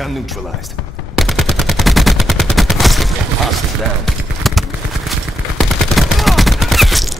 Recon neutralized. Hostile down.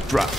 Drop.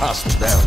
Hostile down.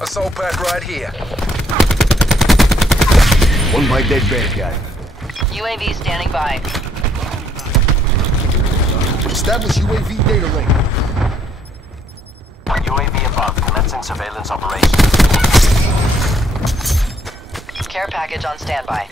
Assault pack right here. One by dead bad guy. UAV standing by. Establish UAV data link. UAV above, commencing surveillance operations. Care package on standby.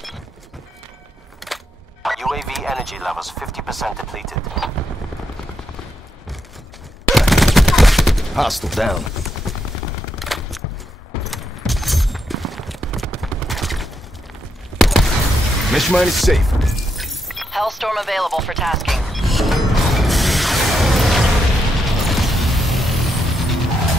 UAV energy levels 50% depleted. Hostile down. Mission mine is safe. Hellstorm available for tasking.